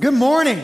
Good morning.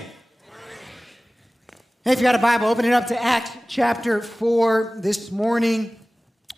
Hey, if you got a Bible, open it up to Acts chapter 4 this morning.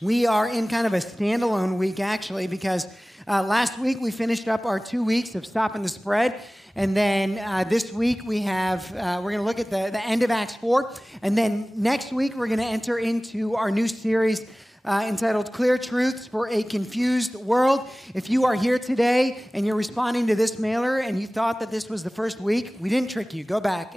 We are in kind of a standalone week, actually, because uh, last week we finished up our two weeks of stopping the spread. And then uh, this week we have, uh, we're going to look at the, the end of Acts 4. And then next week we're going to enter into our new series uh, entitled Clear Truths for a Confused World. If you are here today and you're responding to this mailer and you thought that this was the first week, we didn't trick you. Go back.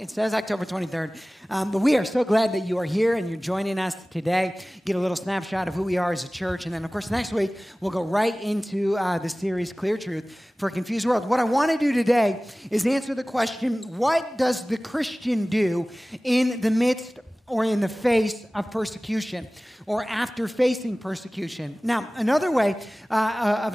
It says October 23rd. Um, but we are so glad that you are here and you're joining us today. Get a little snapshot of who we are as a church. And then, of course, next week we'll go right into uh, the series Clear Truth for a Confused World. What I want to do today is answer the question what does the Christian do in the midst or in the face of persecution? Or after facing persecution. Now, another way uh, uh, of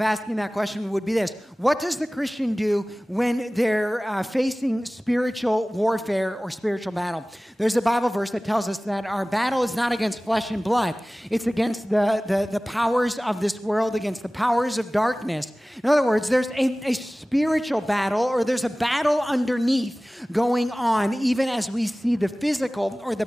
asking that question would be this What does the Christian do when they're uh, facing spiritual warfare or spiritual battle? There's a Bible verse that tells us that our battle is not against flesh and blood, it's against the, the, the powers of this world, against the powers of darkness. In other words, there's a, a spiritual battle or there's a battle underneath going on, even as we see the physical or the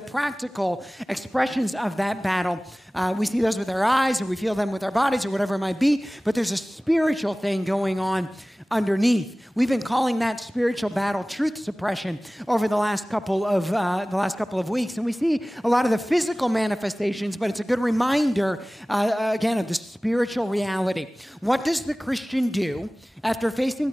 practical expressions of that battle. Uh, we see those with our eyes, or we feel them with our bodies, or whatever it might be, but there's a spiritual thing going on underneath. We've been calling that spiritual battle truth suppression over the last couple of uh, the last couple of weeks, and we see a lot of the physical manifestations, but it's a good reminder uh, again of the spiritual reality. What does the Christian do after facing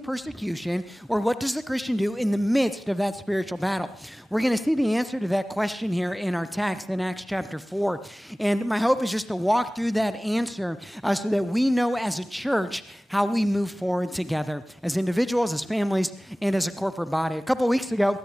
persecution, or what does the Christian do in the midst of that spiritual battle? We're going to see the answer to that question here in our text in Acts chapter 4. And my hope is just to walk through that answer uh, so that we know as a church how we move forward together as individuals, as families, and as a corporate body. A couple weeks ago,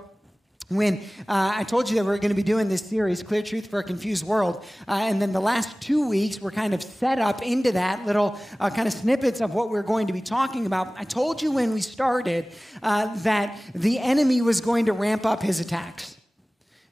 when uh, I told you that we are going to be doing this series, Clear Truth for a Confused World, uh, and then the last two weeks were kind of set up into that little uh, kind of snippets of what we're going to be talking about. I told you when we started uh, that the enemy was going to ramp up his attacks.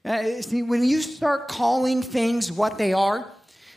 Uh, see, when you start calling things what they are,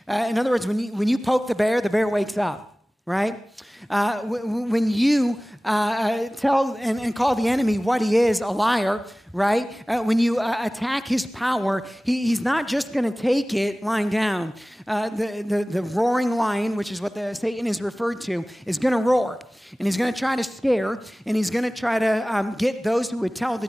uh, in other words, when you, when you poke the bear, the bear wakes up, right? Uh, when you uh, uh, tell and, and, call the enemy what he is, a liar, right? Uh, when you uh, attack his power, he, he's not just going to take it lying down. Uh, the, the, the roaring lion, which is what the, Satan is referred to, is going to roar. And he's going to try to scare, and he's going to try to um, get those who would tell the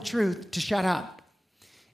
truth to shut up.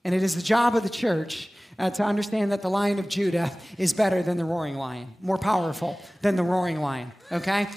And it is the job of the church uh, to understand that the lion of Judah is better than the roaring lion, more powerful than the roaring lion, okay?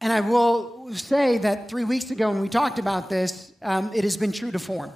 And I will say that three weeks ago when we talked about this, um, it has been true to form.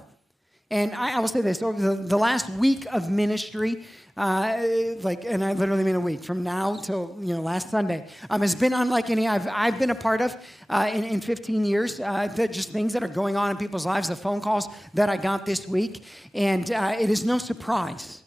And I, I will say this over the, the, last week of ministry, uh, like, and I literally mean a week from now till you know last Sunday, um, has been unlike any I've, I've been a part of uh, in, in 15 years. Uh, just things that are going on in people's lives, the phone calls that I got this week, and uh, it is no surprise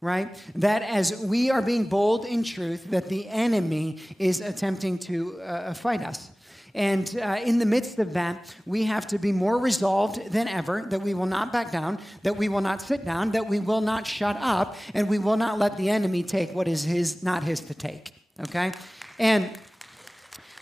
right? That as we are being bold in truth, that the enemy is attempting to uh, fight us. And uh, in the midst of that, we have to be more resolved than ever that we will not back down, that we will not sit down, that we will not shut up, and we will not let the enemy take what is his, not his to take. Okay? And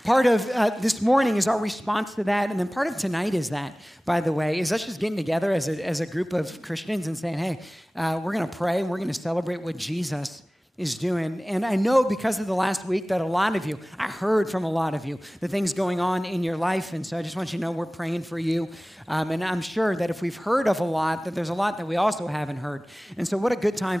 Part of uh, this morning is our response to that. And then part of tonight is that, by the way, is us just getting together as a, as a group of Christians and saying, hey, uh, we're going to pray and we're going to celebrate what Jesus is doing. And I know because of the last week that a lot of you, I heard from a lot of you, the things going on in your life. And so I just want you to know we're praying for you. Um, and I'm sure that if we've heard of a lot, that there's a lot that we also haven't heard. And so what a good time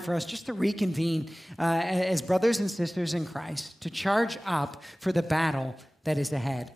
for us just to reconvene uh, as brothers and sisters in Christ, to charge up for the battle that is ahead.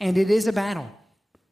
And it is a battle.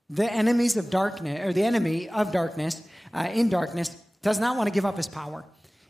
The enemies of darkness, or the enemy of darkness, uh, in darkness, does not want to give up his power.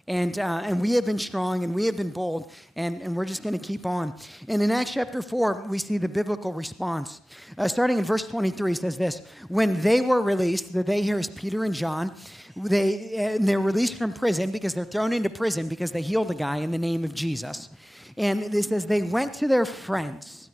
And, uh, and we have been strong and we have been bold, and, and we're just going to keep on. And in Acts chapter 4, we see the biblical response. Uh, starting in verse 23 says this When they were released, the they here is Peter and John, they, and they're released from prison because they're thrown into prison because they healed a guy in the name of Jesus. And it says they went to their friends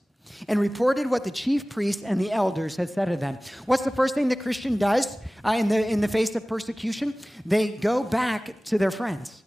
and reported what the chief priests and the elders had said to them. What's the first thing the Christian does uh, in, the, in the face of persecution? They go back to their friends.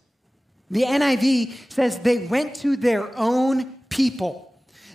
The NIV says they went to their own people.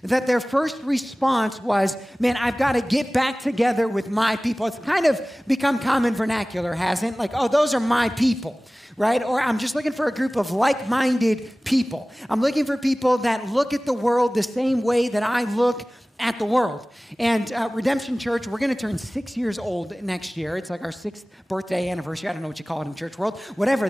that their first response was, Man, I've got to get back together with my people. It's kind of become common vernacular, hasn't? Like, oh, those are my people right? Or I'm just looking for a group of like minded people. I'm looking for people that look at the world the same way that I look at the world. And uh, Redemption Church, we're going to turn six years old next year. It's like our sixth birthday anniversary. I don't know what you call it in church world, whatever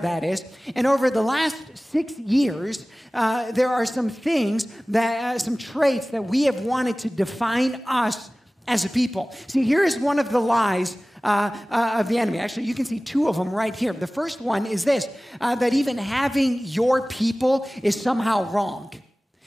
that is. And over the last six years, uh, there are some things that, uh, some traits that we have wanted to define us as a people. See, here is one of the lies uh, uh, of the enemy. Actually, you can see two of them right here. The first one is this uh, that even having your people is somehow wrong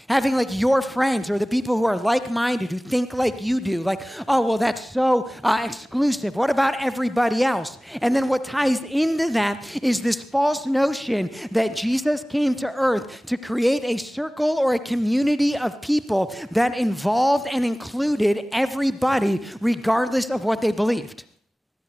having like your friends or the people who are like minded, who think like you do, like, oh, well, that's so uh, exclusive. What about everybody else? And then what ties into that is this false notion that Jesus came to earth to create a circle or a community of people that involved and included everybody, regardless of what they believed.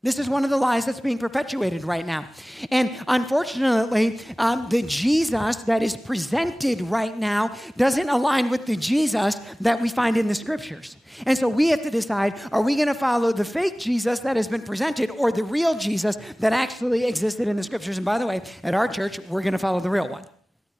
This is one of the lies that's being perpetuated right now. And unfortunately, um, the Jesus that is presented right now doesn't align with the Jesus that we find in the scriptures. And so we have to decide are we going to follow the fake Jesus that has been presented or the real Jesus that actually existed in the scriptures? And by the way, at our church, we're going to follow the real one,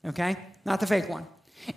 okay? Not the fake one.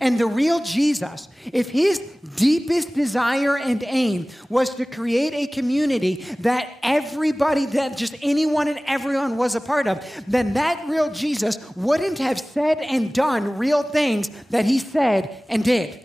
And the real Jesus, if his deepest desire and aim was to create a community that everybody, that just anyone and everyone was a part of, then that real Jesus wouldn't have said and done real things that he said and did.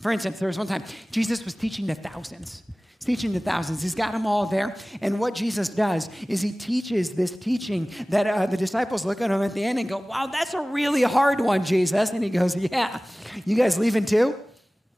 For instance, there was one time Jesus was teaching the thousands teaching to thousands. He's got them all there. And what Jesus does is he teaches this teaching that uh, the disciples look at him at the end and go, Wow, that's a really hard one, Jesus. And he goes, Yeah, you guys leaving too? And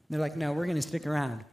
they're like, No, we're going to stick around.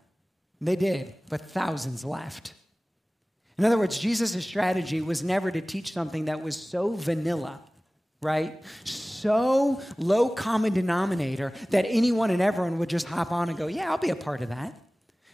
And they did, but thousands left. In other words, Jesus' strategy was never to teach something that was so vanilla, right? So low common denominator that anyone and everyone would just hop on and go, Yeah, I'll be a part of that.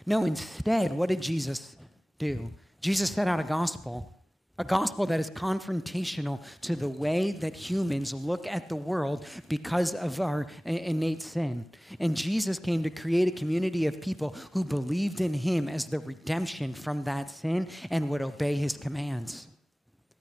No, instead, what did Jesus do? Jesus set out a gospel, a gospel that is confrontational to the way that humans look at the world because of our innate sin. And Jesus came to create a community of people who believed in him as the redemption from that sin and would obey his commands.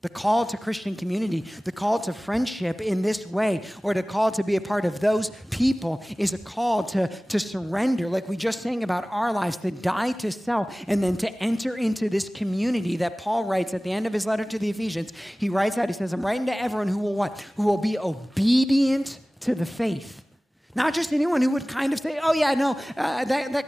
The call to Christian community, the call to friendship in this way, or the call to be a part of those people is a call to, to surrender, like we just sang about our lives, to die to self, and then to enter into this community that Paul writes at the end of his letter to the Ephesians. He writes out, he says, I'm writing to everyone who will what? Who will be obedient to the faith. Not just anyone who would kind of say, oh, yeah, no, uh, that, that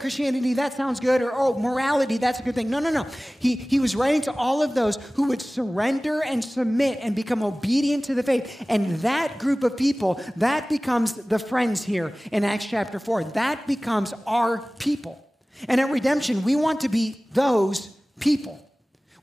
Christianity, that sounds good, or oh, morality, that's a good thing. No, no, no. He, he was writing to all of those who would surrender and submit and become obedient to the faith. And that group of people, that becomes the friends here in Acts chapter 4. That becomes our people. And at redemption, we want to be those people.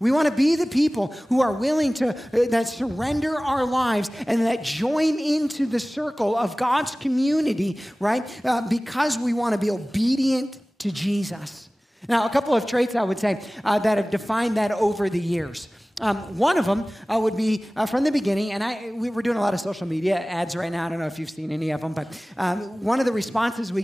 We want to be the people who are willing to, uh, that surrender our lives and that join into the circle of God's community, right? Uh, because we want to be obedient to Jesus. Now, a couple of traits I would say uh, that have defined that over the years. Um, one of them uh, would be uh, from the beginning, and I, we, are doing a lot of social media ads right now. I don't know if you've seen any of them, but um, one of the responses we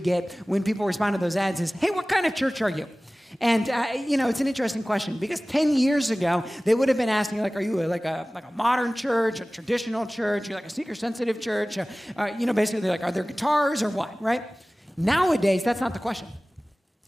get when people respond to those ads is, Hey, what kind of church are you? And uh, you know, it's an interesting question because 10 years ago, they would have been asking, like, are you like a like a modern church, a traditional church, you're like a seeker-sensitive church? Uh, uh, you know, basically, like, are there guitars or what? Right? Nowadays, that's not the question.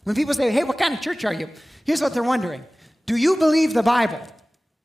When people say, "Hey, what kind of church are you?" Here's what they're wondering: Do you believe the Bible?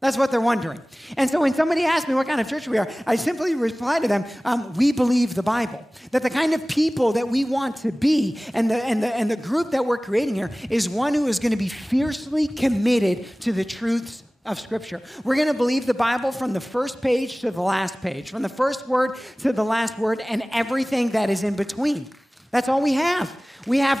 That's what they're wondering. And so when somebody asks me what kind of church we are, I simply reply to them, um, we believe the Bible. That the kind of people that we want to be and the, and, the, and the group that we're creating here is one who is going to be fiercely committed to the truths of Scripture. We're going to believe the Bible from the first page to the last page, from the first word to the last word, and everything that is in between. That's all we have. We have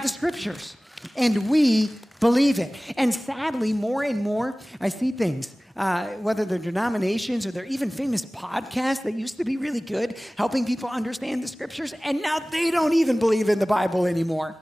the Scriptures, and we believe it. And sadly, more and more, I see things uh, whether they're denominations or they're even famous podcasts that used to be really good, helping people understand the scriptures, and now they don't even believe in the Bible anymore.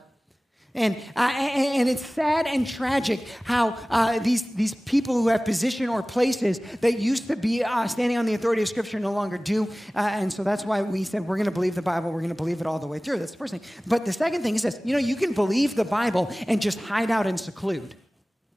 And, uh, and it's sad and tragic how uh, these, these people who have position or places that used to be uh, standing on the authority of Scripture no longer do. Uh, and so that's why we said we're going to believe the Bible, we're going to believe it all the way through. That's the first thing. But the second thing is this you know, you can believe the Bible and just hide out and seclude,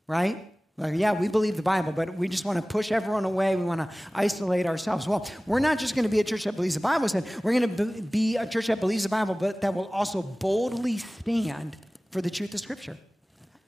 right? Like, yeah, we believe the Bible, but we just want to push everyone away. We want to isolate ourselves. Well, we're not just going to be a church that believes the Bible, said we're going to be a church that believes the Bible, but that will also boldly stand for the truth of Scripture.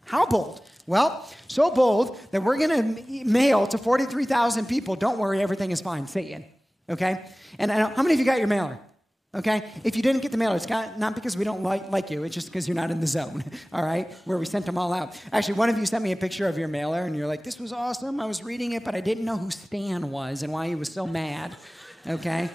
How bold? Well, so bold that we're going to mail to 43,000 people. Don't worry, everything is fine. Satan. Okay? And how many of you got your mailer? Okay? If you didn't get the mailer, it's not because we don't like, like you, it's just because you're not in the zone, all right? Where we sent them all out. Actually, one of you sent me a picture of your mailer, and you're like, this was awesome. I was reading it, but I didn't know who Stan was and why he was so mad. Okay?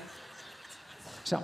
So,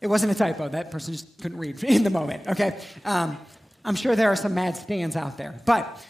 it wasn't a typo. That person just couldn't read in the moment, okay? Um, I'm sure there are some mad stands out there. But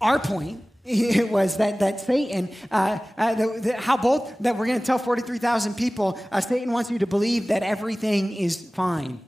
our point it was that, that Satan, uh, uh, the, the, how bold that we're going to tell 43,000 people, uh, Satan wants you to believe that everything is fine.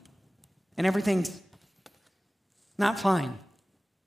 And everything's not fine.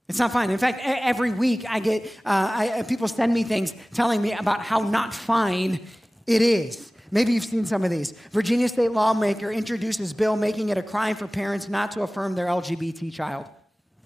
It's not fine. In fact, every week I get uh, I, people send me things telling me about how not fine it is. Maybe you've seen some of these. Virginia state lawmaker introduces bill making it a crime for parents not to affirm their LGBT child.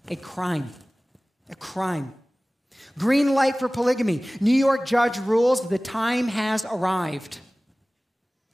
A crime. A crime. Green light for polygamy. New York judge rules the time has arrived.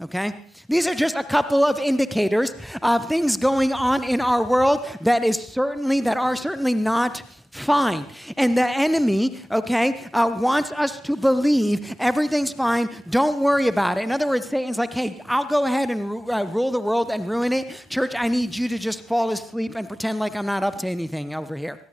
Okay? These are just a couple of indicators of things going on in our world that is certainly that are certainly not fine. And the enemy, okay, uh, wants us to believe everything's fine. Don't worry about it. In other words, Satan's like, hey, I'll go ahead and ru- uh, rule the world and ruin it. Church, I need you to just fall asleep and pretend like I'm not up to anything over here.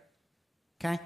Okay?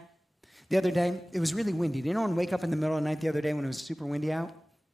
The other day, it was really windy. Did anyone wake up in the middle of the night the other day when it was super windy out?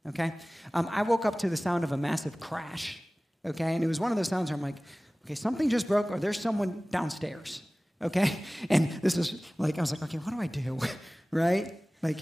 Okay? Um, I woke up to the sound of a massive crash. Okay? And it was one of those sounds where I'm like, okay, something just broke or there's someone downstairs okay? And this is like, I was like, okay, what do I do, right? Like,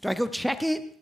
do I go check it?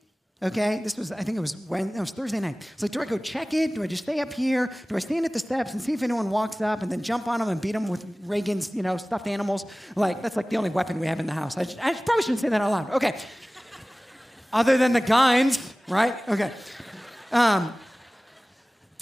Okay, this was, I think it was when, it was Thursday night. It's like, do I go check it? Do I just stay up here? Do I stand at the steps and see if anyone walks up and then jump on them and beat them with Reagan's, you know, stuffed animals? Like, that's like the only weapon we have in the house. I, I probably shouldn't say that out loud. Okay. Other than the guns, right? Okay. Um,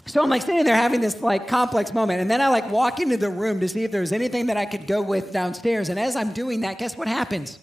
so I'm like sitting there having this like complex moment. And then I like walk into the room to see if there was anything that I could go with downstairs. And as I'm doing that, guess what happens?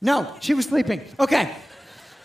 No, she was sleeping. Okay.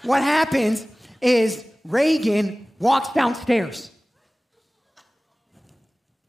What happens is Reagan walks downstairs.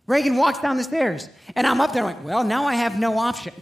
Reagan walks down the stairs. And I'm up there like, well, now I have no option.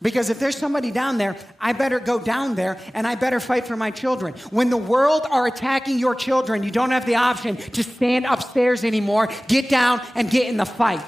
Because if there's somebody down there, I better go down there and I better fight for my children. When the world are attacking your children, you don't have the option to stand upstairs anymore. Get down and get in the fight.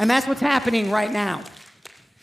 And that's what's happening right now.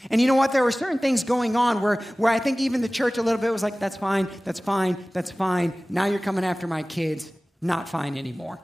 And you know what? There were certain things going on where, where I think even the church a little bit was like, that's fine, that's fine, that's fine. Now you're coming after my kids. Not fine anymore.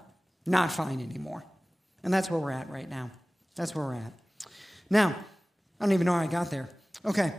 Not fine anymore. And that's where we're at right now. That's where we're at. Now, I don't even know how I got there. Okay.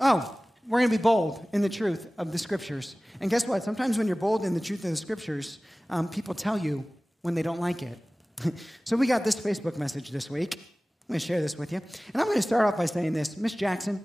Oh, we're going to be bold in the truth of the scriptures. And guess what? Sometimes when you're bold in the truth of the scriptures, um, people tell you when they don't like it. so we got this Facebook message this week. I'm going to share this with you. And I'm going to start off by saying this Miss Jackson,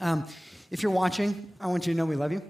um, if you're watching, I want you to know we love you.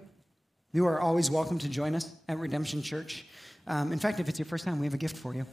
You are always welcome to join us at Redemption Church. Um, in fact, if it's your first time, we have a gift for you.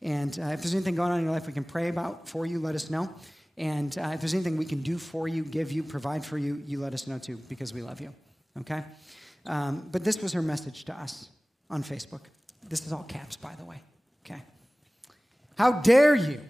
And uh, if there's anything going on in your life we can pray about for you, let us know. And uh, if there's anything we can do for you, give you, provide for you, you let us know too, because we love you. Okay? Um, but this was her message to us on Facebook. This is all caps, by the way. Okay? How dare you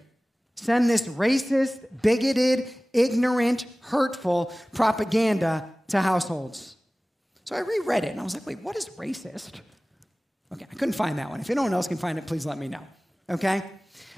send this racist, bigoted, ignorant, hurtful propaganda to households? So I reread it and I was like, wait, what is racist? Okay, I couldn't find that one. If anyone else can find it, please let me know. Okay?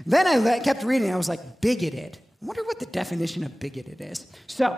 Then I kept reading, I was like, bigoted. I wonder what the definition of bigoted is. So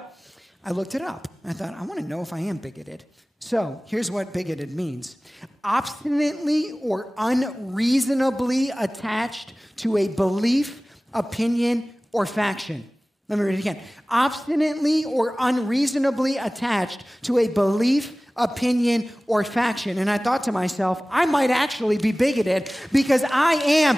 I looked it up. I thought, I want to know if I am bigoted. So here's what bigoted means obstinately or unreasonably attached to a belief, opinion, or faction. Let me read it again. Obstinately or unreasonably attached to a belief, opinion, or faction. And I thought to myself, I might actually be bigoted because I am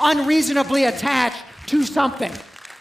unreasonably attached to something,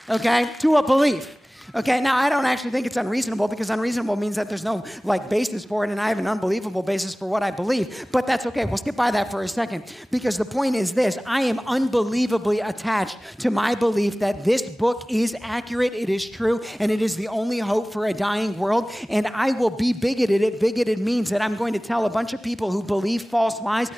okay, to a belief. Okay, now I don't actually think it's unreasonable because unreasonable means that there's no like basis for it, and I have an unbelievable basis for what I believe. But that's okay. We'll skip by that for a second because the point is this I am unbelievably attached to my belief that this book is accurate, it is true, and it is the only hope for a dying world. And I will be bigoted. It bigoted means that I'm going to tell a bunch of people who believe false lies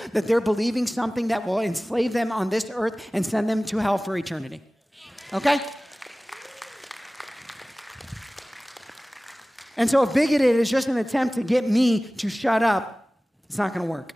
that they're believing something that will enslave them on this earth and send them to hell for eternity. Okay? And so if bigoted is just an attempt to get me to shut up, it's not going to work.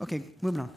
Okay, moving on.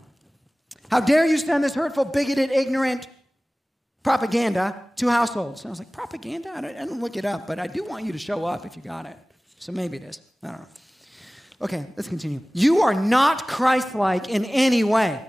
How dare you send this hurtful, bigoted, ignorant propaganda to households? And I was like, propaganda? I, don't, I didn't look it up, but I do want you to show up if you got it. So maybe it is. I don't know. Okay, let's continue. You are not Christ like in any way.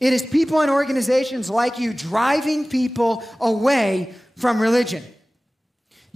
It is people and organizations like you driving people away from religion.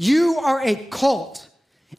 You are a cult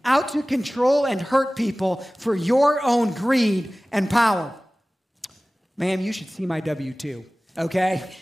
out to control and hurt people for your own greed and power. Ma'am, you should see my W 2, okay?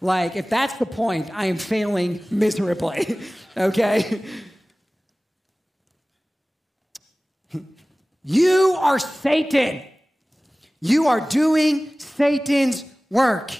like, if that's the point, I am failing miserably, okay? you are Satan. You are doing Satan's work.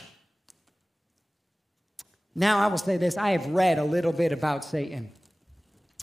Now, I will say this I have read a little bit about Satan.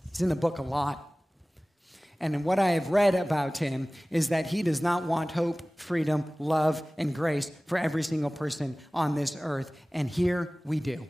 He's in the book a lot. And what I have read about him is that he does not want hope, freedom, love, and grace for every single person on this earth. And here we do.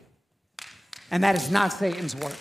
And that is not Satan's work.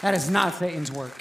That is not Satan's work.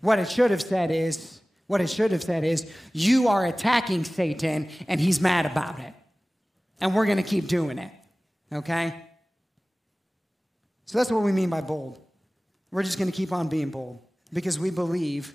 What it should have said is, what it should have said is, you are attacking Satan and he's mad about it. And we're going to keep doing it. Okay? So that's what we mean by bold. We're just going to keep on being bold because we believe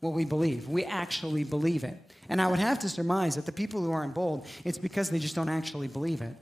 what we believe. We actually believe it. And I would have to surmise that the people who aren't bold, it's because they just don't actually believe it.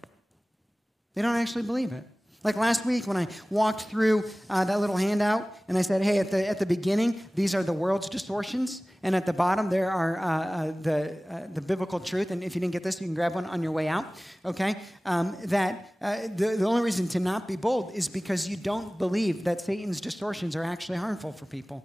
They don't actually believe it. Like last week when I walked through uh, that little handout and I said, hey, at the, at the beginning, these are the world's distortions. And at the bottom, there are uh, uh, the, uh, the biblical truth. And if you didn't get this, you can grab one on your way out, okay? Um, that uh, the, the only reason to not be bold is because you don't believe that Satan's distortions are actually harmful for people.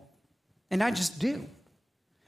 And I just do.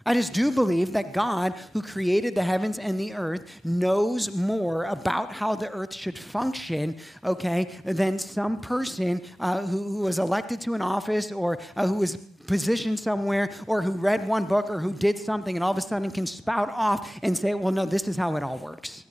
I just do believe that God, who created the heavens and the earth, knows more about how the earth should function, okay, than some person uh, who, who, was elected to an office or uh, who was positioned somewhere or who read one book or who did something and all of a sudden can spout off and say, well, no, this is how it all works.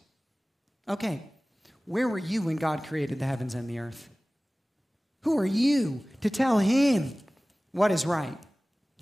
Okay, where were you when God created the heavens and the earth? Who are you to tell him what is right?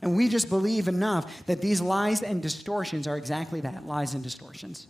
And we just believe enough that these lies and distortions are exactly that lies and distortions.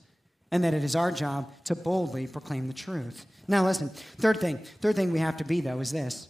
And that it is our job to boldly proclaim the truth. Now, listen, third thing, third thing we have to be, though, is this.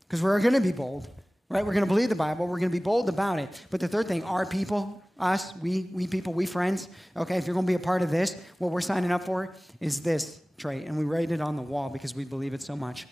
Because we're going to be bold right? We're going to believe the Bible. We're going to be bold about it. But the third thing, our people, us, we, we people, we friends, okay, if you're going to be a part of this, what we're signing up for is this trait. And we write it on the wall because we believe it so much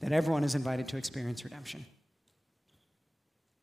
that everyone is invited to experience redemption.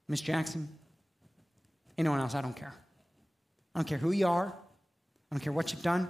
Miss Jackson, anyone else, I don't care. I don't care who you are. I don't care what you've done.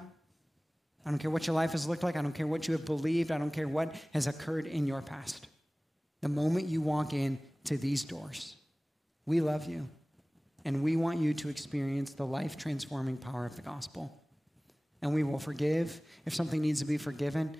I don't care what your life has looked like. I don't care what you have believed. I don't care what has occurred in your past. The moment you walk in to these doors. We love you, and we want you to experience the life transforming power of the gospel. And we will forgive if something needs to be forgiven.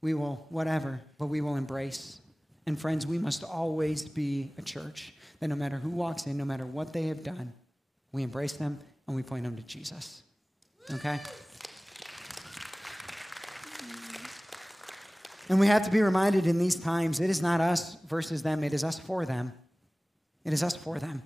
We will, whatever, but we will embrace. And friends, we must always be a church that no matter who walks in, no matter what they have done, we embrace them and we point them to Jesus. Okay? And we have to be reminded in these times it is not us versus them, it is us for them. It is us for them.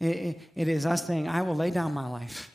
It, it, it is us saying, I will lay down my life.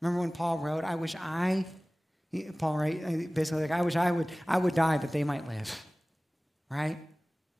Remember when Paul wrote, I wish I, Paul, right, uh, basically, like, I wish I would, I would die that they might live, right?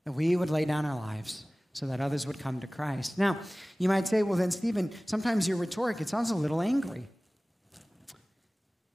That we would lay down our lives so that others would come to Christ. Now, you might say, well, then, Stephen, sometimes your rhetoric, it sounds a little angry.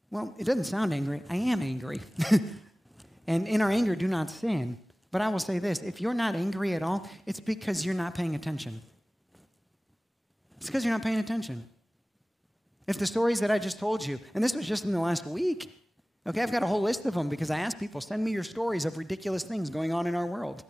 Well, it doesn't sound angry. I am angry. And in our anger, do not sin. But I will say this if you're not angry at all, it's because you're not paying attention. It's because you're not paying attention. If the stories that I just told you, and this was just in the last week, okay, I've got a whole list of them because I asked people, send me your stories of ridiculous things going on in our world,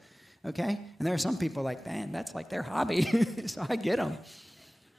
okay? And there are some people like, man, that's like their hobby, so I get them,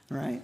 right?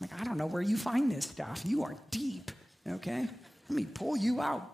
Like, I don't know where you find this stuff. You are deep, okay? Let me pull you out.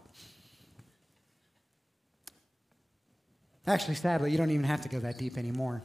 Actually, sadly, you don't even have to go that deep anymore,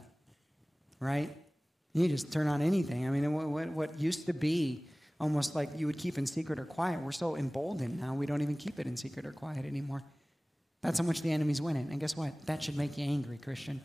right? You just turn on anything. I mean, what, what, what used to be almost like you would keep in secret or quiet, we're so emboldened now, we don't even keep it in secret or quiet anymore. That's how much the enemy's winning. And guess what? That should make you angry, Christian.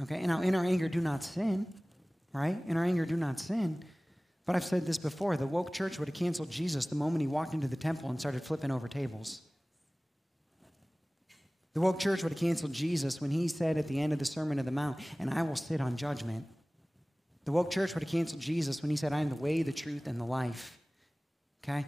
Okay? And now, in our anger, do not sin, right? In our anger, do not sin. But I've said this before the woke church would have canceled Jesus the moment he walked into the temple and started flipping over tables. The woke church would have canceled Jesus when he said at the end of the Sermon of the Mount, and I will sit on judgment. The woke church would have canceled Jesus when he said, I am the way, the truth, and the life. Okay?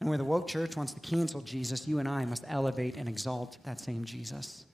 And where the woke church wants to cancel Jesus, you and I must elevate and exalt that same Jesus.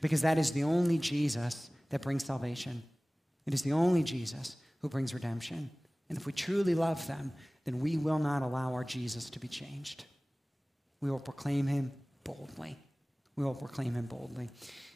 Because that is the only Jesus that brings salvation. It is the only Jesus who brings redemption. And if we truly love them, then we will not allow our Jesus to be changed. We will proclaim him boldly. We will proclaim him boldly.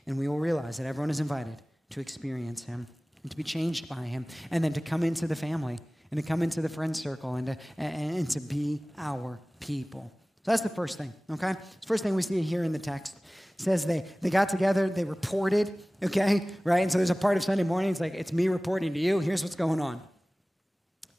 And we will realize that everyone is invited to experience him and to be changed by him, and then to come into the family and to come into the friend circle and to, and, and to be our people. So that's the first thing, okay? First thing we see here in the text says they, they got together, they reported, okay, right? And so there's a part of Sunday morning, it's like, it's me reporting to you, here's what's going on.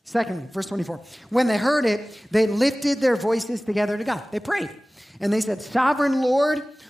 Secondly, verse 24, when they heard it, they lifted their voices together to God. They prayed. And they said, Sovereign Lord,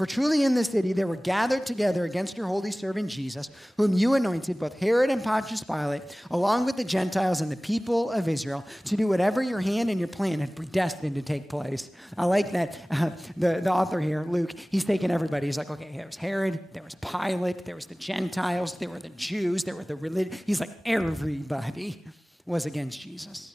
For truly in this city they were gathered together against your holy servant Jesus, whom you anointed, both Herod and Pontius Pilate, along with the Gentiles and the people of Israel, to do whatever your hand and your plan had predestined to take place. I like that uh, the, the author here, Luke, he's taking everybody. He's like, okay, there was Herod, there was Pilate, there was the Gentiles, there were the Jews, there were the religion. He's like, everybody was against Jesus.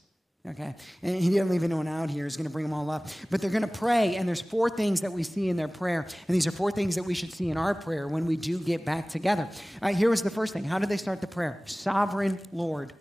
Okay? And he didn't leave anyone out here. He's going to bring them all up. But they're going to pray, and there's four things that we see in their prayer. And these are four things that we should see in our prayer when we do get back together. Uh, here was the first thing. How did they start the prayer? Sovereign Lord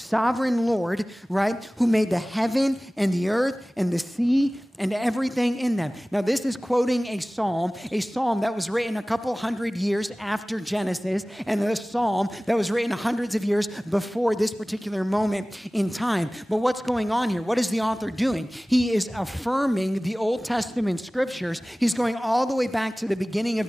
sovereign Lord, right, who made the heaven and the earth and the sea and everything in them. Now, this is quoting a psalm, a psalm that was written a couple hundred years after Genesis, and a psalm that was written hundreds of years before this particular moment in time. But what's going on here? What is the author doing? He is affirming the Old Testament scriptures. He's going all the way back to the beginning of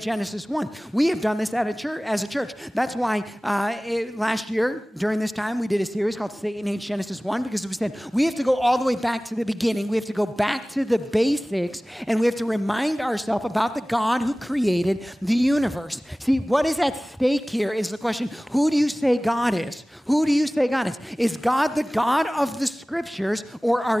Genesis 1. We have done this at a church, as a church. That's why uh, it, last year, during this time, we did a series called Satan Hates Genesis 1, because we said we have to go all the way back to the beginning. We have to go back to the basics and we have to remind ourselves about the God who created the universe. See, what is at stake here is the question who do you say God is? Who do you say God is? Is God the God of the scriptures or are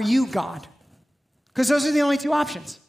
you God? Because those are the only two options.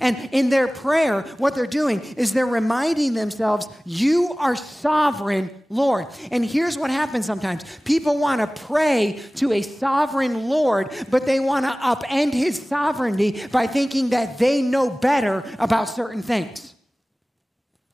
And in their prayer, what they're doing is they're reminding themselves, You are sovereign, Lord. And here's what happens sometimes people want to pray to a sovereign Lord, but they want to upend his sovereignty by thinking that they know better about certain things.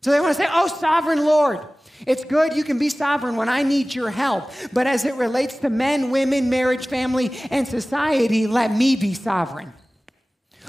So they want to say, Oh, sovereign Lord. It's good you can be sovereign when I need your help. But as it relates to men, women, marriage, family, and society, let me be sovereign.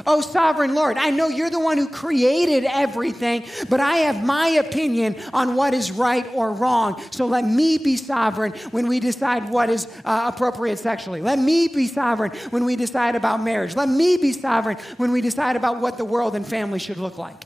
Oh, sovereign Lord, I know you're the one who created everything, but I have my opinion on what is right or wrong. So let me be sovereign when we decide what is uh, appropriate sexually. Let me be sovereign when we decide about marriage. Let me be sovereign when we decide about what the world and family should look like.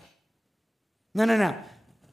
No, no, no.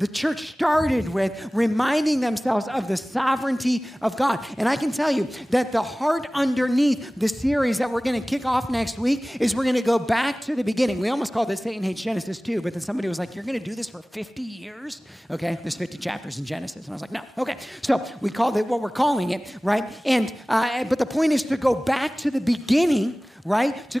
The church started with reminding themselves of the sovereignty of God. And I can tell you that the heart underneath the series that we're going to kick off next week is we're going to go back to the beginning. We almost called this Satan Hates Genesis 2, but then somebody was like, You're going to do this for 50 years? Okay, there's 50 chapters in Genesis. And I was like, No, okay. So we called it what we're calling it, right? And, uh, but the point is to go back to the beginning, right? To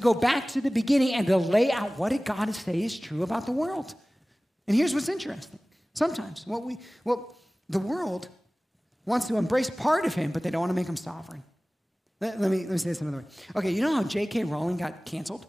go back to the beginning and to lay out what did God say is true about the world. And here's what's interesting Sometimes. What we, well, the world, wants to embrace part of him, but they don't want to make him sovereign. Let, let me, let me say this another way. Okay, you know how J.K. Rowling got canceled?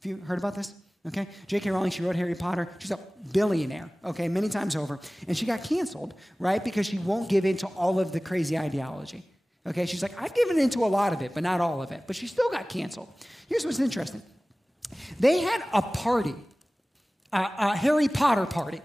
Have you heard about this? Okay, J.K. Rowling, she wrote Harry Potter. She's a billionaire, okay, many times over. And she got canceled, right, because she won't give in to all of the crazy ideology. Okay, she's like, I've given into a lot of it, but not all of it. But she still got canceled. Here's what's interesting they had a party, a, a Harry Potter party,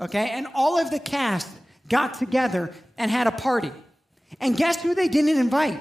okay, and all of the cast got together and had a party. And guess who they didn't invite?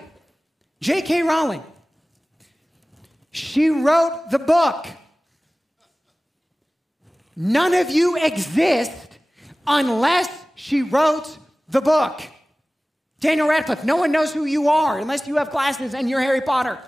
J.K. Rowling. She wrote the book. None of you exist unless she wrote the book. Daniel Radcliffe, no one knows who you are unless you have glasses and you're Harry Potter.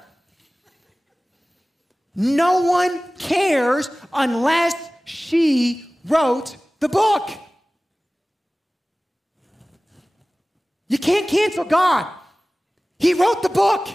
No one cares unless she wrote the book. You can't cancel God. He wrote the book.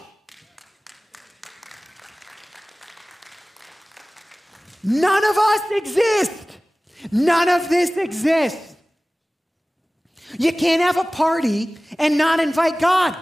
None of us exist. None of this exists. You can't have a party and not invite God.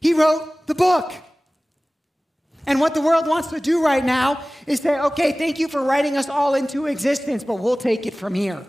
He wrote the book. And what the world wants to do right now is say, okay, thank you for writing us all into existence, but we'll take it from here.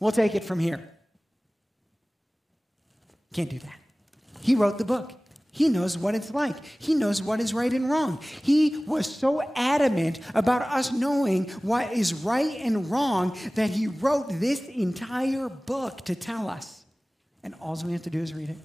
We'll take it from here. Can't do that. He wrote the book. He knows what it's like. He knows what is right and wrong. He was so adamant about us knowing what is right and wrong that he wrote this entire book to tell us. And all we have to do is read it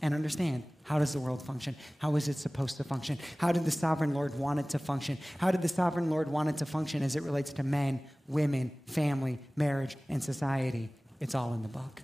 and understand how does the world function? How is it supposed to function? How did the sovereign Lord want it to function? How did the sovereign Lord want it to function as it relates to men, women, family, marriage, and society? It's all in the book.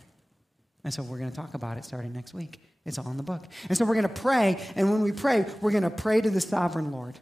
And so we're going to talk about it starting next week. It's all in the book. And so we're going to pray, and when we pray, we're going to pray to the sovereign Lord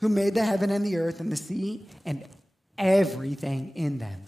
who made the heaven and the earth and the sea and everything in them.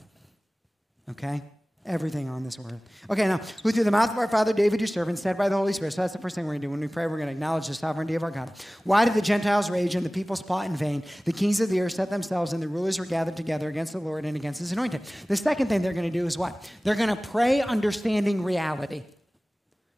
Okay? Everything on this earth. Okay, now, who through the mouth of our father David, your servant, said by the Holy Spirit. So that's the first thing we're going to do. When we pray, we're going to acknowledge the sovereignty of our God. Why did the Gentiles rage and the peoples plot in vain? The kings of the earth set themselves, and the rulers were gathered together against the Lord and against his anointed. The second thing they're going to do is what? They're going to pray understanding reality.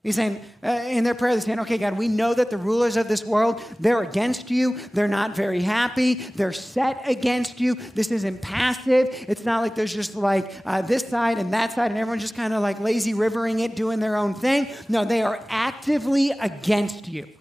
He's saying, uh, in their prayer, they're saying, okay, God, we know that the rulers of this world, they're against you. They're not very happy. They're set against you. This isn't passive. It's not like there's just like uh, this side and that side, and everyone's just kind of like lazy rivering it, doing their own thing. No, they are actively against you.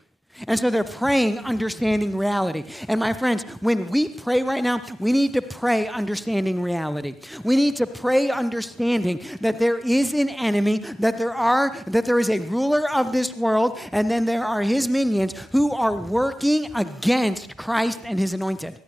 And so they're praying, understanding reality. And my friends, when we pray right now, we need to pray, understanding reality. We need to pray, understanding that there is an enemy, that there are, that there is a ruler of this world, and then there are his minions who are working against Christ and his anointed.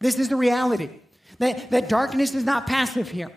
This is the reality. That, that darkness is not passive here.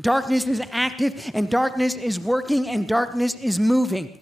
Darkness is active, and darkness is working, and darkness is moving.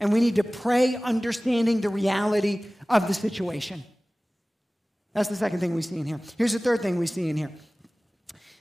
And we need to pray understanding the reality of the situation. That's the second thing we see in here. Here's the third thing we see in here.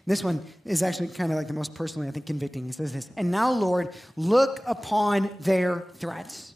This one is actually kind of like the most personally, I think, convicting. He says this And now, Lord, look upon their threats.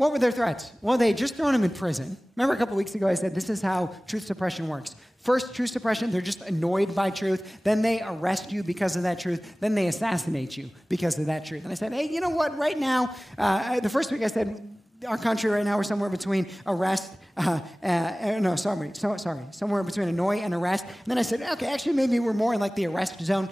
What were their threats? Well, they just thrown him in prison. Remember a couple weeks ago, I said this is how truth suppression works. First, truth suppression, they're just annoyed by truth. Then they arrest you because of that truth. Then they assassinate you because of that truth. And I said, hey, you know what? Right now, uh, the first week I said, our country right now, we're somewhere between arrest, uh, uh, uh, no, sorry, so, sorry, somewhere between annoy and arrest. And then I said, okay, actually, maybe we're more in like the arrest zone,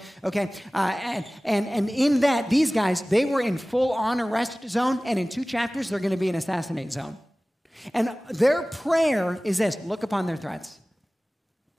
okay? Uh, and, and, and in that, these guys, they were in full on arrest zone, and in two chapters, they're to be in assassinate zone. And their prayer is this look upon their threats.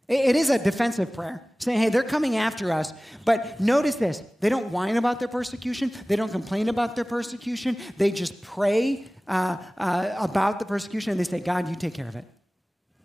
It is a defensive prayer, saying, hey, they're coming after us. But notice this they don't whine about their persecution, they don't complain about their persecution. They just pray uh, uh, about the persecution and they say, God, you take care of it.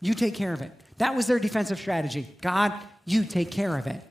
You take care of it. That was their defensive strategy. God, you take care of it.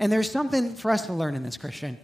And there's something for us to learn in this, Christian.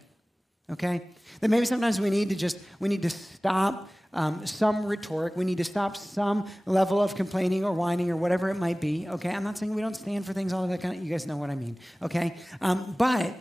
Okay? That maybe sometimes we need to just, we need to stop um, some rhetoric. We need to stop some level of complaining or whining or whatever it might be. Okay, I'm not saying we don't stand for things, all of that kind of. You guys know what I mean. Okay, um, but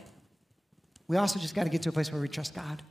we also just got to get to a place where we trust God.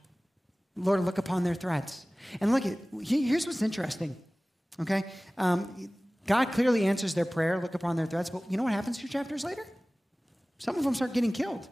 Lord, look upon their threats. And look at here's what's interesting. Okay, um, God clearly answers their prayer. Look upon their threats. But you know what happens two chapters later? Some of them start getting killed.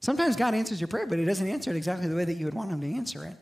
Sometimes God answers your prayer, but He doesn't answer it exactly the way that you would want Him to answer it.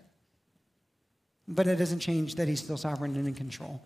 But it doesn't change that He's still sovereign and in control.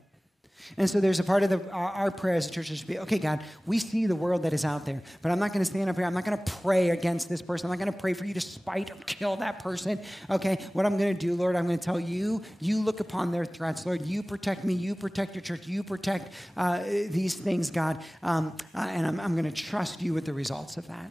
And so there's a part of the, our, our prayer as a church should be, okay, God, we see the world that is out there, but I'm not going to stand up here. I'm not going to pray against this person. I'm not going to pray for you to spite or kill that person. Okay, what I'm going to do, Lord, I'm going to tell you, you look upon their threats. Lord, you protect me. You protect your church. You protect uh, these things, God. Um, uh, and I'm, I'm going to trust you with the results of that.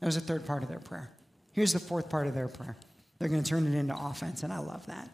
That was the third part of their prayer. Here's the fourth part of their prayer. They're going to turn it into offense, and I love that.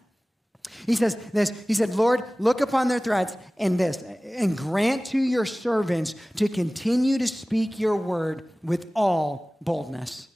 He says this, he said, Lord, look upon their threats and this, and grant to your servants to continue to speak your word with all boldness.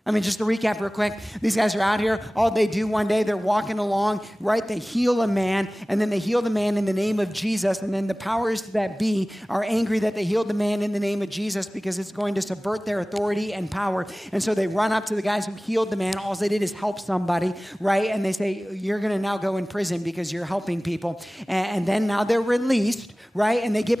I mean, just to recap real quick, these guys are out here. All they do one day, they're walking along, right? They heal a man, and then they heal the man in the name of Jesus. And then the powers that be are angry that they healed the man in the name of Jesus because it's going to subvert their authority and power. And so they run up to the guys who healed the man. All they did is help somebody, right? And they say, You're going to now go in prison because you're helping people. And then now they're released, right? And they get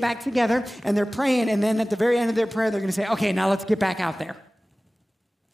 back together and they're praying. And then at the very end of their prayer, they're going to say, Okay, now let's get back out there.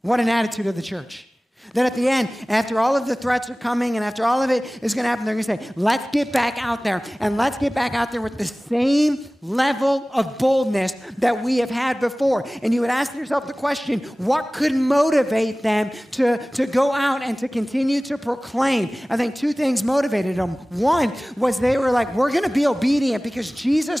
What an attitude of the church. That at the end, after all of the threats are coming and after all of it is going to happen, they're going to say, let's get back out there. And let's get back out there with the same level of boldness that we have had before. And you would ask yourself the question what could motivate them to, to go out and to continue to proclaim? I think two things motivated them. One was they were like, we're going to be obedient because Jesus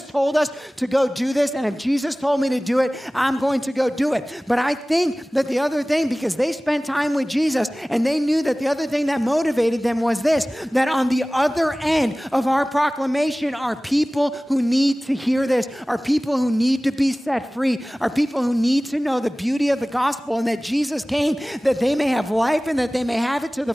told us to go do this. And if Jesus told me to do it, I'm going to go do it. But I think that the other thing, because they spent time with Jesus and they knew that the other thing that motivated them was this that on the other end of our proclamation are people who need to hear hear this are people who need to be set free, are people who need to know the beauty of the gospel and that Jesus came that they may have life and that they may have it to the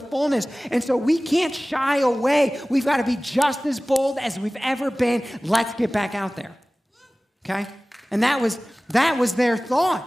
fullness. And so we can't shy away. We've got to be just as bold as we've ever been. Let's get back out there. Okay? And that was that was their thought.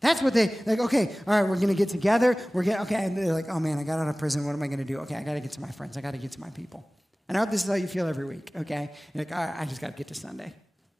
That's what they like. Okay, all right, we're gonna get together. We're gonna okay. And they're like, oh man, I got out of prison. What am I gonna do? Okay, I got to get to my friends. I got to get to my people. And I hope this is how you feel every week, okay? You're like, I just got to get to Sunday.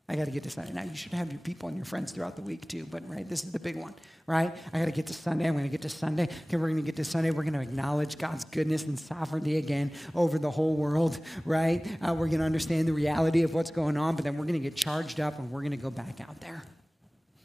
I got to get to Sunday. Now, you should have your people and your friends throughout the week too, but right, this is the big one, right? I got to get to Sunday. I'm going to get to Sunday. Okay, we're going to get to Sunday. We're going to acknowledge God's goodness and sovereignty again over the whole world, right? Uh, we're going to understand the reality of what's going on, but then we're going to get charged up and we're going to go back out there.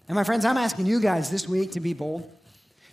And my friends, I'm asking you guys this week to be bold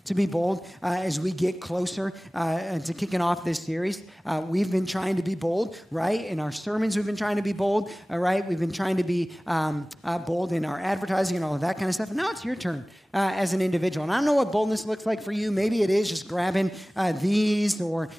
to be bold uh, as we get closer uh, to kicking off this series. Uh, we've been trying to be bold, right? In our sermons, we've been trying to be bold, all right? We've been trying to be um, uh, bold in our advertising and all of that kind of stuff. Now it's your turn uh, as an individual. And I don't know what boldness looks like for you. Maybe it is just grabbing uh, these or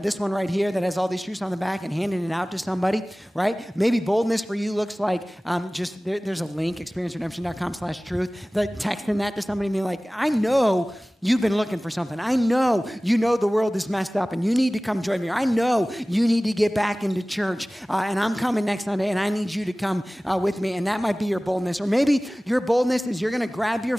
this one right here that has all these truths on the back and handing it out to somebody, right? Maybe boldness for you looks like um, just there, there's a link, experienceredemption.com slash truth, that texting that to somebody and being like, I know You've been looking for something. I know you know the world is messed up and you need to come join me. I know you need to get back into church uh, and I'm coming next Sunday and I need you to come uh, with me. And that might be your boldness. Or maybe your boldness is you're going to grab your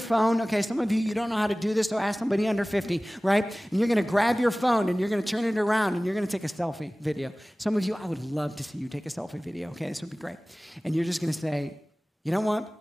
phone. Okay, some of you, you don't know how to do this, so ask somebody under 50, right? And you're going to grab your phone and you're going to turn it around and you're going to take a selfie video. Some of you, I would love to see you take a selfie video. Okay, this would be great. And you're just going to say, you know what?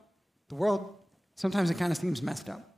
The world, sometimes it kind of seems messed up.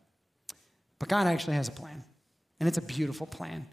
But God actually has a plan, and it's a beautiful plan.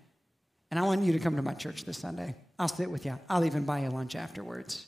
And I want you to come to my church this Sunday. I'll sit with you. I'll even buy you lunch afterwards.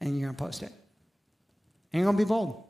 And you're going to post it. And you're going to be bold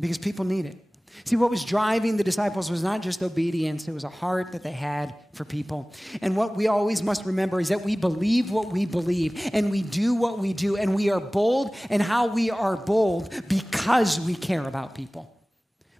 because people need it. See, what was driving the disciples was not just obedience, it was a heart that they had for people. And what we always must remember is that we believe what we believe, and we do what we do, and we are bold and how we are bold because we care about people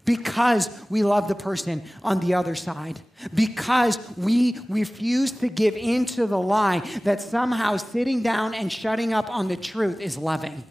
because we love the person on the other side, because we refuse to give in to the lie that somehow sitting down and shutting up on the truth is loving.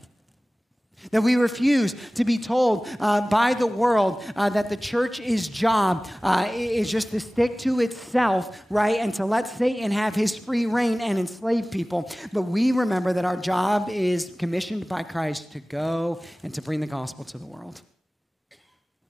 That we refuse to be told uh, by the world uh, that the church's job uh, is just to stick to itself, right, and to let Satan have his free reign and enslave people. But we remember that our job is commissioned by Christ to go and to bring the gospel to the world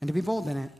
and to be bold in it.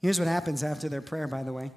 Here's what happens after their prayer, by the way.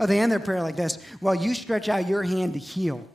Oh, they end their prayer like this Well, you stretch out your hand to heal,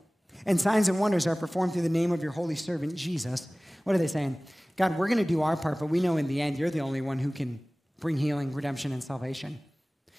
and signs and wonders are performed through the name of your holy servant, Jesus. What are they saying? God, we're going to do our part, but we know in the end you're the only one who can bring healing, redemption, and salvation.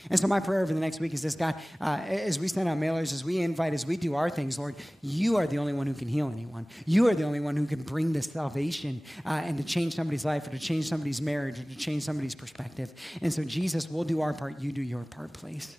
And so, my prayer over the next week is this God, uh, as we send out mailers, as we invite, as we do our things, Lord, you are the only one who can heal anyone. You are the only one who can bring this salvation uh, and to change somebody's life or to change somebody's marriage or to change somebody's perspective. And so, Jesus, we'll do our part. You do your part, please.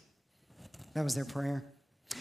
That was their prayer.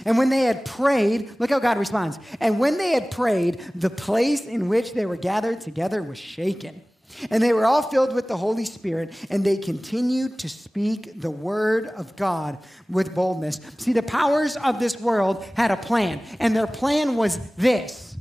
And when they had prayed, look how God responds. And when they had prayed, the place in which they were gathered together was shaken. And they were all filled with the Holy Spirit, and they continued to speak the word of God with boldness. See, the powers of this world had a plan, and their plan was this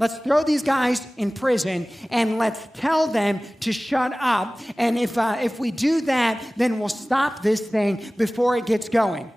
Let's throw these guys in prison and let's tell them to shut up. And if, uh, if we do that, then we'll stop this thing before it gets going.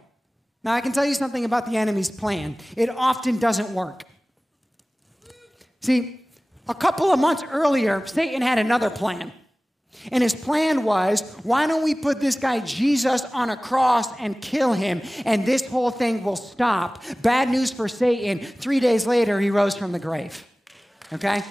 Now, I can tell you something about the enemy's plan it often doesn't work. See, a couple of months earlier, Satan had another plan. And his plan was why don't we put this guy Jesus on a cross and kill him, and this whole thing will stop? Bad news for Satan. Three days later, he rose from the grave. Okay?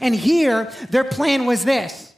And here, their plan was this.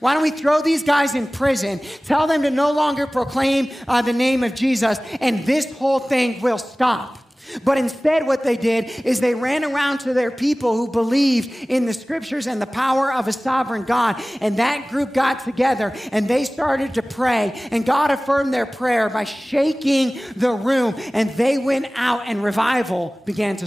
Why don't we throw these guys in prison, tell them to no longer proclaim uh, the name of Jesus, and this whole thing will stop? But instead, what they did is they ran around to their people who believed in the scriptures and the power of a sovereign God. And that group got together and they started to pray. And God affirmed their prayer by shaking the room. And they went out and revival began to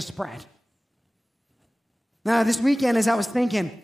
spread. Now, this weekend, as I was thinking,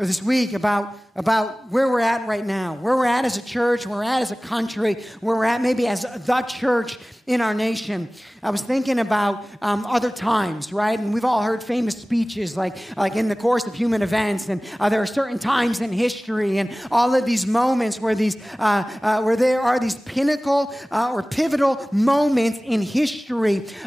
or this week about, about where we're at right now, where we're at as a church, where we're at as a country, where we're at maybe as the church in our nation. I was thinking about um, other times, right? And we've all heard famous speeches like, like in the course of human events, and uh, there are certain times in history, and all of these moments where, these, uh, uh, where there are these pinnacle uh, or pivotal moments in history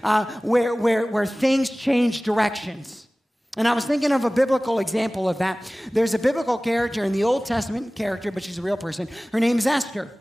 uh, where, where, where things change directions. And I was thinking of a biblical example of that. There's a biblical character in the Old Testament character, but she's a real person. Her name is Esther.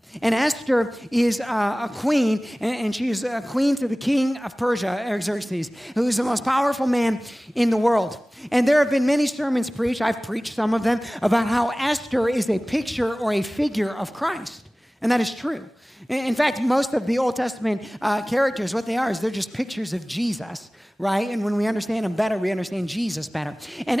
And Esther is uh, a queen, and she is a queen to the king of Persia, Xerxes, who is the most powerful man in the world. And there have been many sermons preached, I've preached some of them, about how Esther is a picture or a figure of Christ. And that is true. In fact, most of the Old Testament uh, characters, what they are is they're just pictures of Jesus right? And when we understand him better, we understand Jesus better. And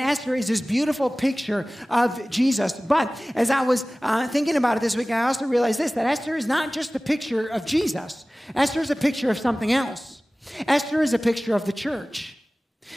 Esther is this beautiful picture of Jesus. But as I was uh, thinking about it this week, I also realized this that Esther is not just a picture of Jesus, Esther is a picture of something else. Esther is a picture of the church.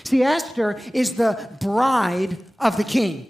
See, Esther is the bride of the king,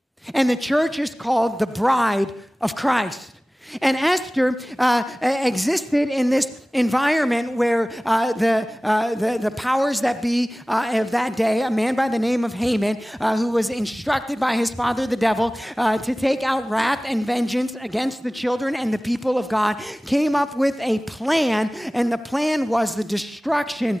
and the church is called the bride of Christ. And Esther uh, existed in this environment where uh, the, uh, the, the, powers that be uh, of that day, a man by the name of Haman, uh, who was instructed by his father, the devil, uh, to take out wrath and vengeance against the children and the people of God, came up with a plan, and the plan was the destruction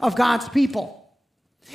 of God's people.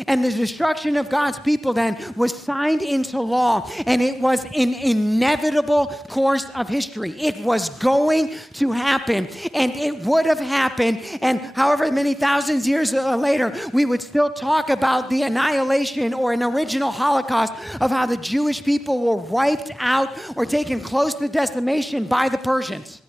And the destruction of God's people then was signed into law, and it was an inevitable course of history. It was going to happen, and it would have happened. And however many thousands years later, we would still talk about the annihilation or an original Holocaust of how the Jewish people were wiped out or taken close to decimation by the Persians.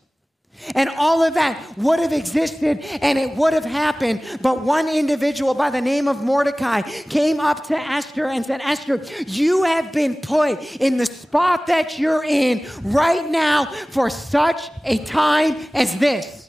And all of that would have existed and it would have happened. But one individual by the name of Mordecai came up to Esther and said, Esther, you have been put in the spot that you're in right now for such a time as this.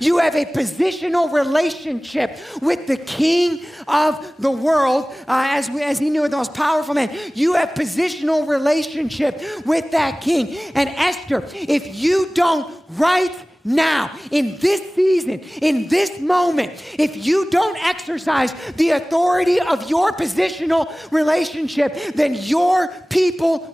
You have a positional relationship with the king of the world, uh, as, we, as he knew the most powerful man. You have positional relationship with that king. And Esther, if you don't right now, in this season, in this moment, if you don't exercise the authority of your positional relationship, then your people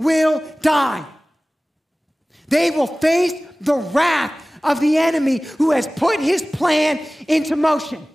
will die. They will face the wrath of the enemy who has put his plan into motion.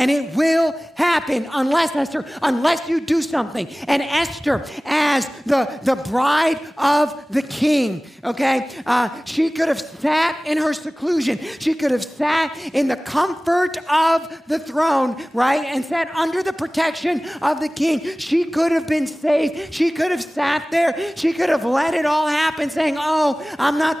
And it will happen unless, Esther, unless you do something. And Esther, as the, the bride of the king, okay, uh, she could have sat in her seclusion. She could have sat in the comfort of the throne, right, and sat under the protection of the king. She could have been safe. She could have sat there. She could have let it all happen, saying, Oh, I'm not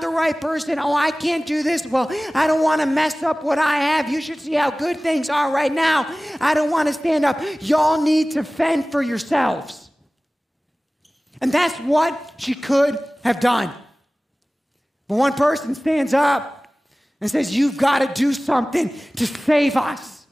the right person. Oh, I can't do this. Well, I don't want to mess up what I have. You should see how good things are right now now. I don't want to stand up. Y'all need to fend for yourselves. And that's what she could have done. But one person stands up and says, You've got to do something to save us.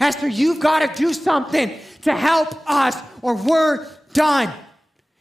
Esther, you've got to do something to help us, or we're done.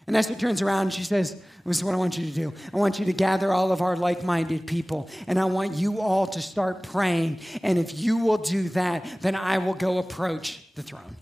And Esther turns around and she says, this is what I want you to do. I want you to gather all of our like minded people, and I want you all to start praying. And if you will do that, then I will go approach the throne.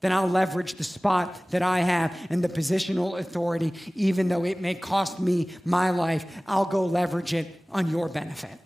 Then I'll leverage the spot that I have and the positional authority, even though it may cost me my life. I'll go leverage it on your benefit.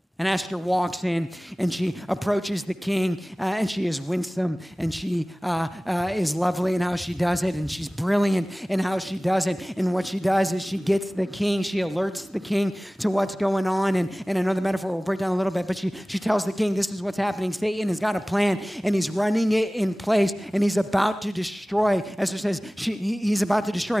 And Esther walks in and she approaches the king, uh, and she is winsome and she uh, uh, is lovely in how she does it, and she's brilliant in how she does it. And what she does is she gets the king, she alerts the king to what's going on. And, and I know the metaphor will break down a little bit, but she, she tells the king, This is what's happening. Satan has got a plan, and he's running it in place, and he's about to destroy, Esther says, she, he's about to destroy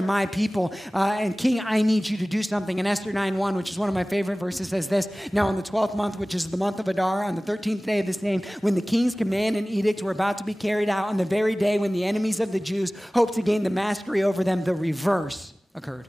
my people. Uh, and king, I need you to do something. And Esther 9 1, which is one of my favorite verses, says this Now, in the 12th month, month, which is the month of Adar, on the 13th day of the same, when the king's command and edicts were about to be carried out, on the very day when the enemies of the Jews hoped to gain the mastery over them, the reverse occurred.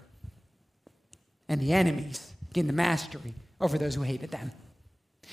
And the enemies gained the mastery over those who hated them.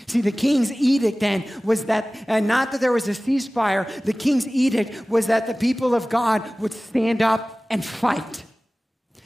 See, the king's edict then was that, uh, not that there was a ceasefire, the king's edict was that the people of God would stand up and fight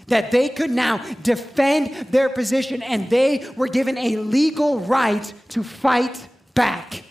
that they could now defend their position and they were given a legal right to fight back.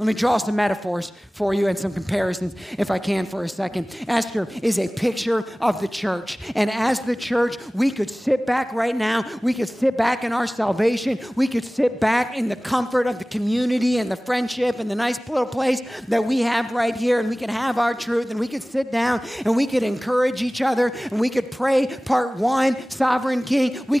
Let me draw some metaphors for you and some comparisons, if I can, for a second. Esther is a picture of the church. And as the church, we could sit back right now. We could sit back in our salvation. We could sit back in the comfort of the community and the friendship and the nice little place that we have right here. And we could have our truth and we could sit down and we could encourage each other and we could pray part one, Sovereign King. We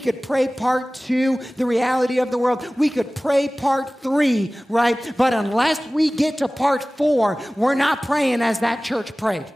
could pray part two, the reality of the world. We could pray part three, right? But unless we get to part four, we're not praying as that church prayed.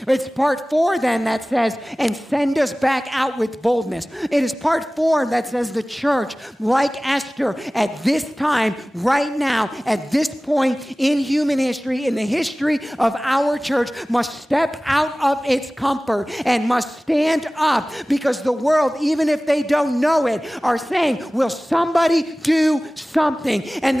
It's part four then that says, and send us back out with boldness. It is part four that says the church, like Esther, at this time, right now, at this point in human history, in the history of our church, must step out of its comfort and must stand up because the world, even if they don't know it, are saying, Will somebody do something? And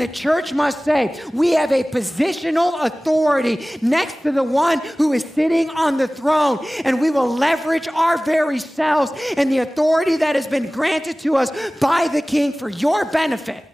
the church must say, We have a positional authority next to the one who is sitting on on the throne, and we will leverage our very selves and the authority that has been granted to us by the King for your benefit.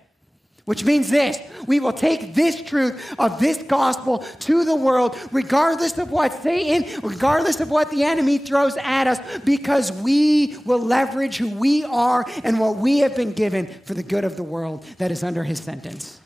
Which means this we will take this truth of this gospel to the world, regardless of what Satan, regardless of what the enemy throws at us, because we will leverage who we are and what we have been given for the good of the world that is under his sentence.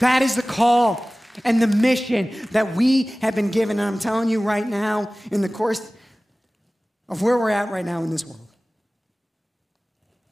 That is the call and the mission that we have been given. And I'm telling you right now, in the course of where we're at right now in this world,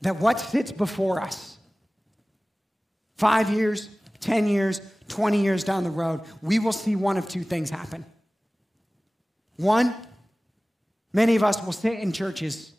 that what sits before us, five years, 10 years, 20 years down the road, we will see one of two things happen. One, many of us will sit in churches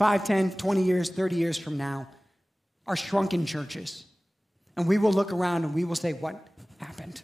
5, 10, 20 years, 30 years from now, are shrunken churches. And we will look around and we will say, What happened?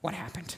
What happened?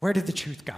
Where did the truth go?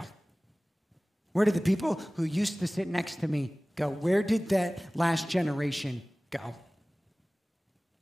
Where did the people who used to sit next to me go? Where did that last generation go?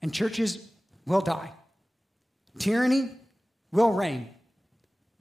And churches will die. Tyranny will reign.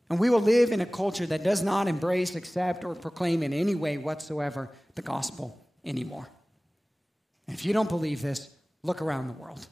And we will live in a culture that does not embrace, accept, or proclaim in any way whatsoever the gospel anymore. And if you don't believe this, look around the world.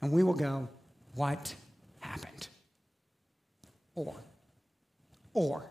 And we will go, what happened? Or, or,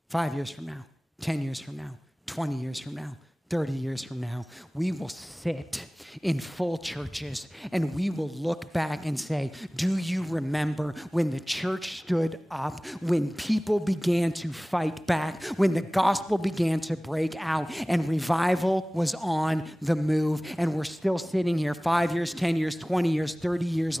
five years from now, 10 years from now, 20 years from now, 30 years from now, we will sit in full churches and we will look back and say, Do you remember when the church stood up, when people began to fight back, when the gospel began to break out and revival was on the move? And we're still sitting here five years, 10 years, 20 years, 30 years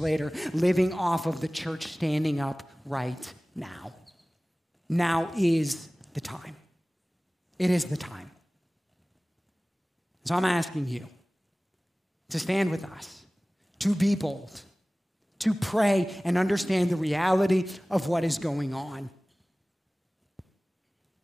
later, living off of the church standing up right now. Now is the time. It is the time. So I'm asking you to stand with us, to be bold, to pray and understand the reality of what is going on.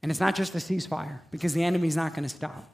And it's not just a ceasefire, because the enemy's not going to stop.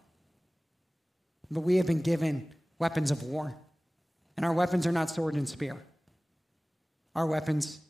But we have been given weapons of war. And our weapons are not sword and spear. Our weapons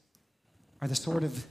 are the sword of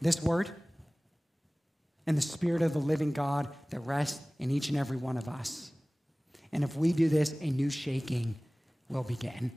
this word and the spirit of the living God that rests in each and every one of us. And if we do this, a new shaking will begin.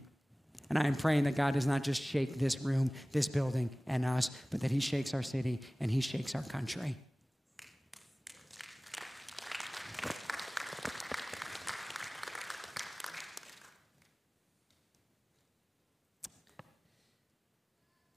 And I am praying that God does not just shake this room, this building, and us, but that He shakes our city and He shakes our country.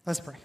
Let's pray.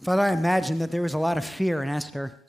Father, I imagine that there was a lot of fear in Esther.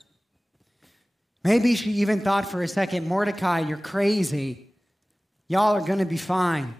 Maybe she even thought for a second, Mordecai, you're crazy. Y'all are going to be fine.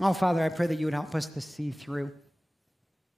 Oh, Father, I pray that you would help us to see through.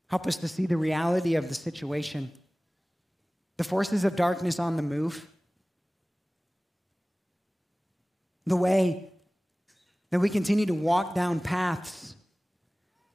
Help us to see the reality of the situation, the forces of darkness on the move, the way that we continue to walk down paths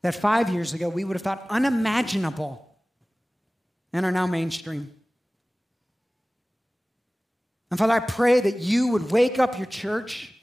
that five years ago we would have thought unimaginable and are now mainstream. And Father, I pray that you would wake up your church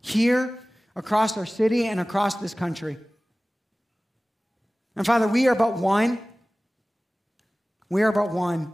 here, across our city, and across this country. And Father, we are but one. We are but one.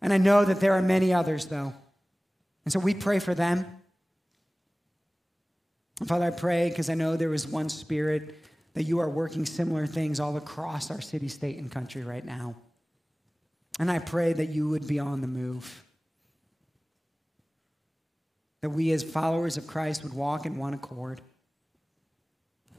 And I know that there are many others, though. And so we pray for them. And Father, I pray because I know there is one spirit that you are working similar things all across our city, state, and country right now. And I pray that you would be on the move that we as followers of Christ would walk in one accord,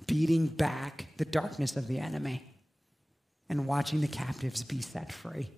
beating back the darkness of the enemy and watching the captives be set free.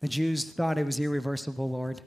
The Jews thought it was irreversible, Lord.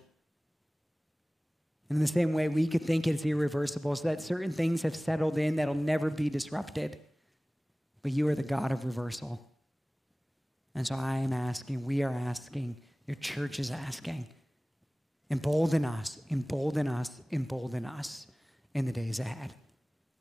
And in the same way, we could think it's irreversible, so that certain things have settled in that'll never be disrupted. But you are the God of reversal. And so I am asking, we are asking, your church is asking Embolden us, embolden us, embolden us in the days ahead.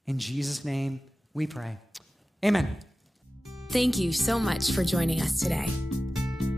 In Jesus' name we pray. Amen. Thank you so much for joining us today.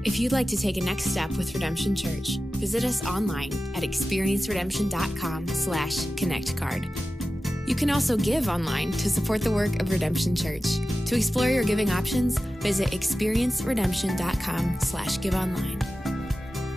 If you'd like to take a next step with Redemption Church, visit us online at experienceredemption.com slash connectcard. You can also give online to support the work of Redemption Church. To explore your giving options, visit experienceredemption.com slash give online.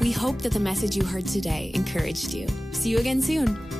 We hope that the message you heard today encouraged you. See you again soon.